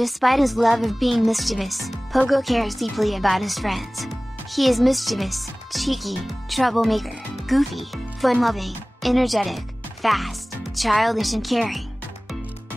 Despite his love of being mischievous, Pogo cares deeply about his friends. He is mischievous, cheeky, troublemaker, goofy, fun-loving, energetic, fast, childish and caring.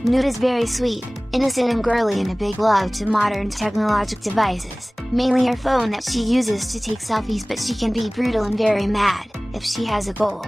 Newt is very sweet, innocent and girly and a big love to modern technologic devices, mainly her phone that she uses to take selfies but she can be brutal and very mad, if she has a goal.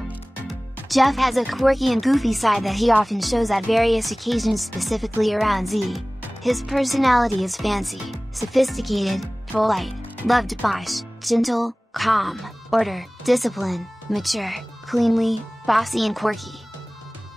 Jeff has a quirky and goofy side that he often shows at various occasions specifically around Zee. His personality is fancy, sophisticated, polite, loved posh, gentle, calm, order, discipline, mature, cleanly, bossy and quirky.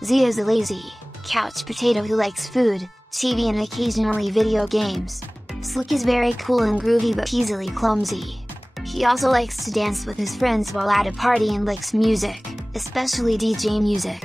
Zee is a lazy, couch potato who likes food, TV and occasionally video games. Slick is very cool and groovy but easily clumsy. He also likes to dance with his friends while at a party and likes music, especially DJ music.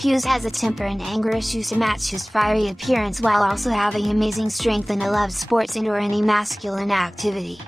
Fuse has a temper and anger issues to match his fiery appearance while also having amazing strength and a love sports and or any masculine activity.